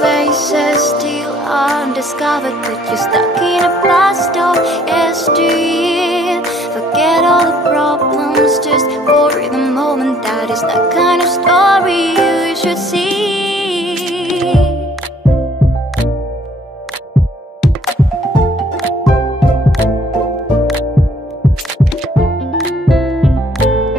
faces still undiscovered But you're stuck in a blast of yesteryear Forget all the problems just for the moment That is the kind of story you should see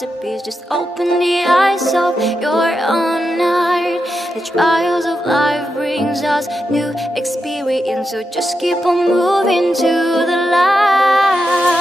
masterpiece. Just open the eyes of your own heart. The trials of life brings us new experience. So just keep on moving to the light.